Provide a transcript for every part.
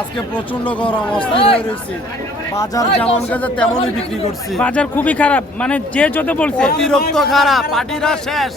আজকে প্রচণ্ড গরম অস্থির হয়ে রয়েছি। বাজার যেমন গেছে তেমনই বিক্রি করছি। বাজার খুবই খারাপ মানে যে যত বলছে। অতিরিক্ত খারাপ পার্টিরা শেষ।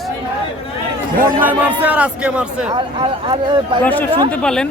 বন্যায় মারছে আর আজকে মারছে। দর্শক শুনতে পারলেন।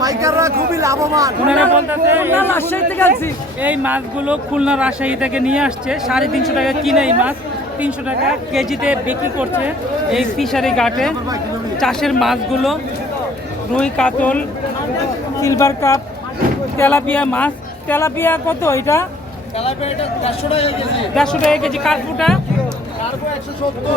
পাইকাররা খুবই লাভবান। ওনারা বলতেছে রাজশাহী থেকে আনছি। এই মাছগুলো খুলনা রাজশাহী থেকে নিয়ে আসছে। সাড়ে তিনশো টাকা কিনে এই মাছ। তিনশো টাকা কেজিতে বিক্রি করছে এই ফিশারি ঘাটে। চাষের মাছগুলো রুই কাতল সিলভার কাপ তেলাপিয়া মাছ। তেলাপিয়া কত এটা? দেড়শো টাকা কেজি। কার্পুটা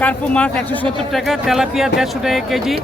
কার্পু মাছ একশো সত্তর টাকা তেলাপিয়া দেড়শো টাকা কেজি।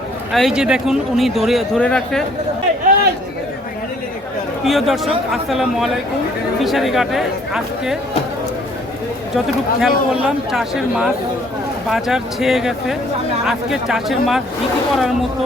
এই যে দেখুন উনি ধরে ধরে রাখছে। প্রিয় দর্শক আসসালামু আলাইকুম। ফিশারি ঘাটে আজকে যতটুকু খেয়াল করলাম চাষের মাছ বাজার ছেয়ে গেছে। আজকে চাষের মাছ বিক্রি করার মতো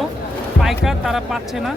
পাইকার তারা পাচ্ছে না।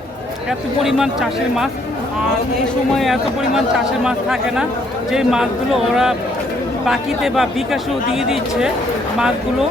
এত পরিমাণ চাষের মাছ, আর এই সময় এত পরিমাণ চাষের মাছ থাকে না। যে মাছগুলো ওরা বাকিতে বা বিকাশেও দিয়ে দিচ্ছে মাছগুলো।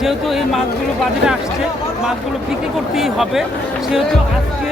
যেহেতু এই মাছগুলো বাজারে আসছে, মাছগুলো বিক্রি করতেই হবে। সেহেতু আজকে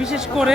বিশেষ করে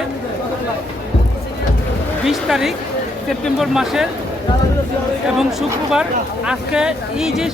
বিশ তারিখ সেপ্টেম্বর মাসের এবং শুক্রবার আজকে এই যে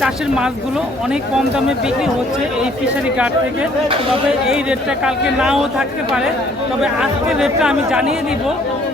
চাষের মাছগুলো অনেক কম দামে বিক্রি হচ্ছে এই ফিশারি ঘাট থেকে। তবে এই রেটটা কালকে নাও থাকতে পারে। তবে আজকে রেটটা আমি জানিয়ে দিব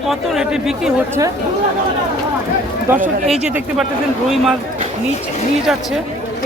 কত রেটে বিক্রি হচ্ছে। দর্শক, এই যে দেখতে পাচ্ছেন রুই মাছ নিচ নিয়ে যাচ্ছে।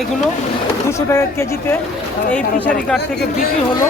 এগুলো দুশো টাকা কেজিতে এই ফিশারি ঘাট থেকে বিক্রি হলো।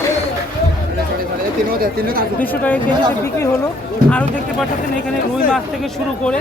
দুশো টাকা কেজিতে বিক্রি হলো। আরও দেখতে পাচ্ছেন এখানে রুই মাছ থেকে শুরু করে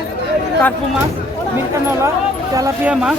কার্পু মাছ মিল্কানলা তেলাপিয়া মাছ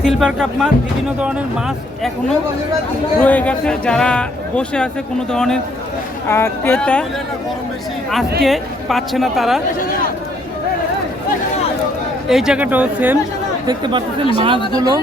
সিলভার কাপ মাছ, বিভিন্ন ধরনের মাছ এখনও রয়ে গেছে। যারা বসে আছে কোনো ধরনের ক্রেতা আজকে পাচ্ছে না তারা। এই জায়গাটাও সেম দেখতে পাচ্ছেন মাছগুলো।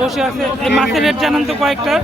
বসে আছে। এই মাছের রেট জানান তো কয়েকটা?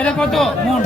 এটা কত? মন।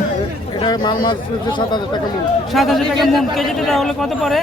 এটা মাল মাছ সাত হাজার টাকা মন। সাত হাজার টাকা মন কেজিতে তাহলে কত পড়ে?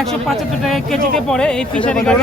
একশো পঁচাত্তর টাকা কেজিতে পড়ে এই ফিশারি গাড়ি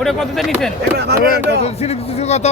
ওটা কততে নিচ্ছেন কত?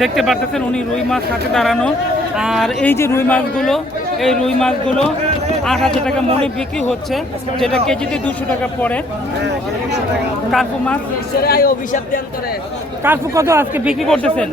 দেখতে পাচ্ছেন উনি রুই মাছ হাতে দাঁড়ানো। আর এই যে রুই মাছগুলো এই রুই মাছগুলো আট হাজার টাকা মনে বিক্রি হচ্ছে যেটা কেজিতে দুশো টাকা পড়ে। কার্পু মাছ। কার্পু কত আজকে বিক্রি করতেছেন?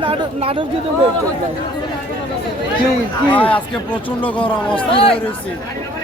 আজকে প্রচণ্ড গরম অস্থির হয়ে রয়েছি।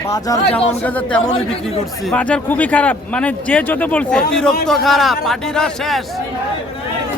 বাজার যেমন গেছে তেমনই বিক্রি করছি। বাজার খুবই খারাপ মানে যে যত বলছে। অতিরিক্ত খারাপ পার্টিরা শেষ।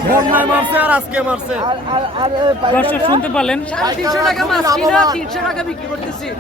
বন্যায় মারছে আর আজকে মারছে। দর্শক শুনতে পারলেন?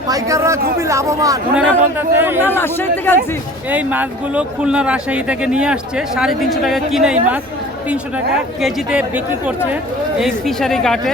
পাইকাররা খুবই লাভবান। ওনারা বলতেছে রাজশাহী থেকে আনছি। এই মাছগুলো খুলনা রাজশাহী থেকে নিয়ে আসছে। সাড়ে তিনশো টাকা কিনে এই মাছ। তিনশো টাকা কেজিতে বিক্রি করছে এই ফিশারি ঘাটে।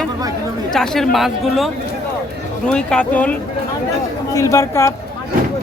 চাষের মাছগুলো রুই কাতল সিলভার কাপ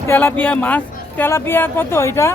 তেলাপিয়া মাছ। তেলাপিয়া কত এটা?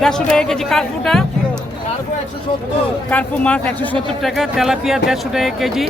দেড়শো টাকা কেজি। কার্পুটা? কার্পু মাছ একশো সত্তর টাকা তেলাপিয়া দেড়শো টাকা কেজি।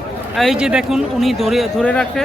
এই যে দেখুন উনি ধরে ধরে রাখছে।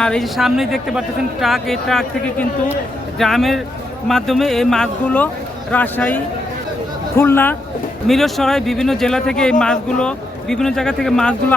আর এই যে সামনে দেখতে পাচ্ছেন ট্রাক এই ট্রাক থেকে কিন্তু ড্রামের মাধ্যমে এই মাছগুলো রাজশাহী খুলনা মিরসরাই বিভিন্ন জেলা থেকে এই মাছগুলো বিভিন্ন জায়গা থেকে মাছগুলো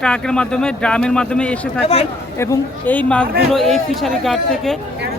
ট্রাকের মাধ্যমে ড্রামের মাধ্যমে এসে থাকে এবং এই মাছগুলো এই ফিশারি ঘাট থেকে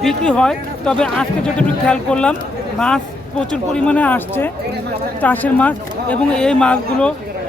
বিক্রি হয়। তবে আজকে যতটুকু খেয়াল করলাম মাছ প্রচুর পরিমাণে আসছে চাষের মাছ এবং এই মাছগুলো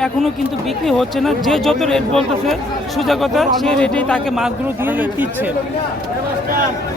এখনও কিন্তু বিক্রি হচ্ছে না। যে যত রেট বলতেছে সোজা কথা সেই রেটেই তাকে মাছগুলো দিয়ে দিচ্ছে।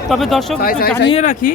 তবে দর্শক জানিয়ে রাখি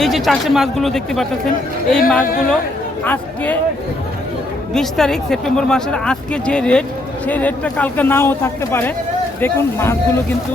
এই যে চাষের মাছগুলো দেখতে পাচ্ছেন এই মাছগুলো আজকে বিশ তারিখ সেপ্টেম্বর মাসের আজকে যে রেট, সেই রেটটা কালকে নাও থাকতে পারে। দেখুন, মাছগুলো কিন্তু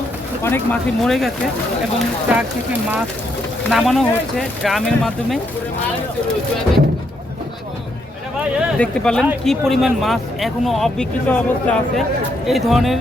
অনেক মাছই মরে গেছে এবং ট্রাক থেকে মাছ নামানো হচ্ছে গ্রামের মাধ্যমে। দেখতে পারলেন কি পরিমাণ মাছ এখনও অবিকৃত অবস্থা আছে। এই ধরনের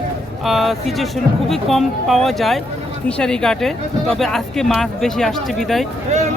সিচুয়েশন খুবই কম পাওয়া যায় ফিশারি ঘাটে। তবে আজকে মাছ বেশি আসছে বিদায়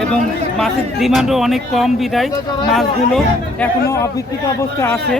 এবং মাছের ডিমান্ডও অনেক কম বিদায়। মাছগুলো এখনও অবিকৃত অবস্থায় আছে।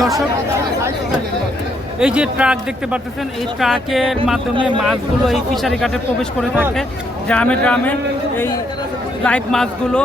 দর্শক এই যে ট্রাক দেখতে পাচ্ছেন এই ট্রাকের মাধ্যমে মাছগুলো এই ফিশারি ঘাটে প্রবেশ করে থাকে। গ্রামে গ্রামে এই লাইভ মাছগুলো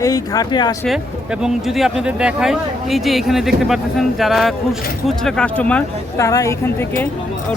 এই ঘাটে আসে এবং যদি আপনাদের দেখায় এই যে এখানে দেখতে পাচ্ছেন যারা খুচ- খুচরা কাস্টমার তারা এখান থেকে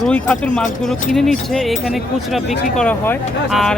রুই কাতল মাছগুলো কিনে নিচ্ছে, এখানে খুচরা বিক্রি করা হয়। আর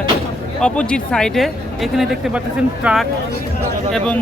অপোজিট সাইডে এখানে দেখতে পাচ্ছেন ট্রাক এবং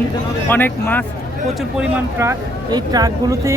অনেক মাছ, প্রচুর পরিমাণ ট্রাক এই ট্রাকগুলোতে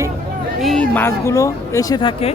এই মাছগুলো এসে থাকে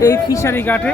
এই ফিশারি ঘাটে।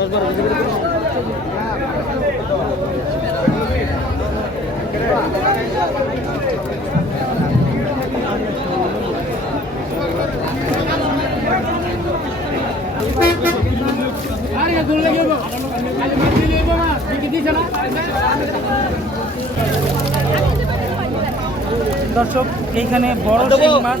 দর্শক এইখানে বড় মাছ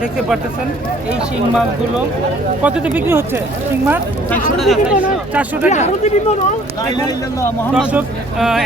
দেখতে পারতেছেন এই শিং মাছগুলো। কততে বিক্রি হচ্ছে শিং মাছ? চারশো টাকা দর্শক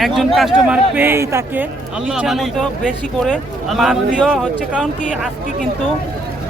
একজন কাস্টমার পেয়েই তাকে ইচ্ছা মতো বেশি করে মাছ দেওয়া হচ্ছে। কারণ কি আজকে কিন্তু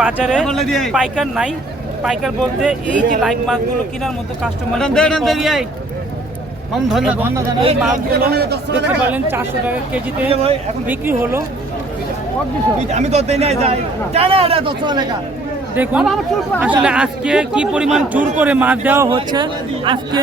বাজারে পাইকার নাই। পাইকার বলতে এই যে লাইভ মাছগুলো কেনার মতো কাস্টমার এই মাছগুলো দেখতে পারলেন চারশো টাকা কেজিতে বিক্রি হলো। আমি তো দেই নাই যাই। জানা এটা দশ টাকা দেখুন আসলে আজকে কি পরিমাণ জোর করে মাছ দেওয়া হচ্ছে? আজকে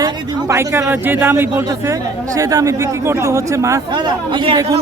পাইকাররা যে দামই বলতেছে সে দামে বিক্রি করতে হচ্ছে মাছ। এই যে দেখুন।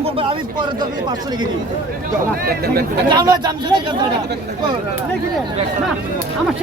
আমার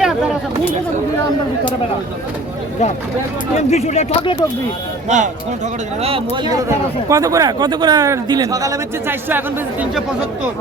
কত করে কত করে দিলেন? সকালে বেচছে চারশো এখন বেচছে তিনশো পঁচাত্তর।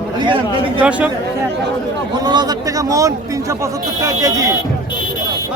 দর্শক? পনেরো হাজার টাকা মন তিনশো পঁচাত্তর টাকা কেজি।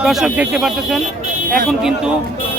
দর্শক দেখতে পাচ্ছেন এখন কিন্তু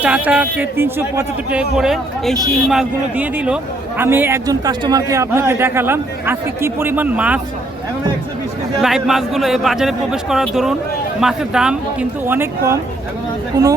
চাচাকে তিনশো পঁচাত্তর টাকা করে এই শিং মাছগুলো দিয়ে দিল। আমি একজন কাস্টমারকে আপনাকে দেখালাম আজকে কি পরিমাণ মাছ? লাইভ মাছগুলো এই বাজারে প্রবেশ করার দরুন মাছের দাম কিন্তু অনেক কম। কোনো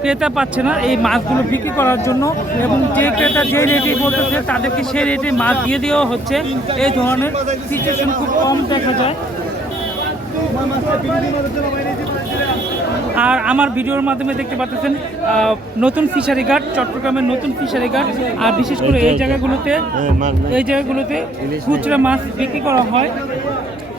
ক্রেতা পাচ্ছে না এই মাছগুলো বিক্রি করার জন্য এবং যে ক্রেতা যে রেটে বলতেছে তাদেরকে সেই রেটে মাছ দিয়ে দেওয়া হচ্ছে। এই ধরনের সিচুয়েশন খুব কম দেখা যায়। আর আমার ভিডিওর মাধ্যমে দেখতে পাচ্ছেন নতুন ফিশারি ঘাট চট্টগ্রামের নতুন ফিশারি ঘাট আর বিশেষ করে এই জায়গাগুলোতে এই জায়গাগুলোতে খুচরা মাছ বিক্রি করা হয়।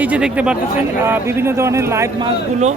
এই যে দেখতে পাচ্ছেন বিভিন্ন ধরনের লাইভ মাছগুলো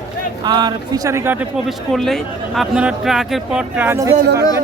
আর ফিশারি ঘাটে প্রবেশ করলেই আপনারা ট্রাকের পর ট্রাক দেখতে পারবেন।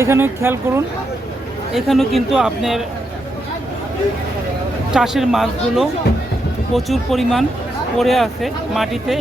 এখানে খেয়াল করুন, এখানেও কিন্তু আপনার চাষের মাছগুলো প্রচুর পরিমাণ পড়ে আছে মাটিতে।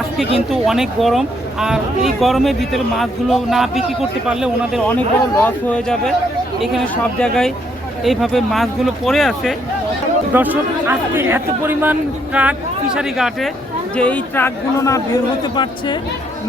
আজকে কিন্তু অনেক গরম, আর এই গরমের ভিতরে মাছগুলো না বিক্রি করতে পারলে ওনাদের অনেক বড় লস হয়ে যাবে। এখানে সব জায়গায় এইভাবে মাছগুলো পড়ে আছে। দর্শক, আজকে এত পরিমাণ ট্রাক ফিশারি ঘাটে যে এই ট্রাকগুলো না বের হতে পারছে,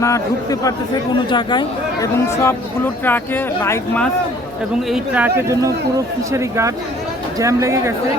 না ঢুকতে পারতেছে কোনো জায়গায় এবং সবগুলো ট্রাকে লাইভ মাছ এবং এই ট্রাকের জন্য পুরো ফিশারি ঘাট জ্যাম লেগে গেছে।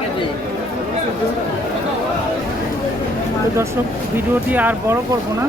দর্শক, ভিডিওটি আর বড় করব না।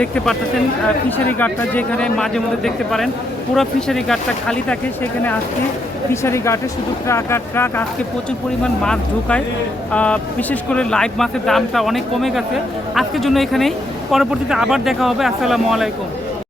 দেখতে পারতেছেন ফিশারি গার্ডটা যেখানে মাঝে মধ্যে দেখতে পারেন। পুরো ফিশারি গার্ডটা খালি থাকে, সেখানে আজকে ফিশারি গার্ডে শুধু ট্রাক আর ট্রাক, আজকে প্রচুর পরিমাণ মাছ ঢোকায়। বিশেষ করে লাইভ মাছের দামটা অনেক কমে গেছে। আজকের জন্য এখানেই, পরবর্তীতে আবার দেখা হবে। আসসালামু আলাইকুম।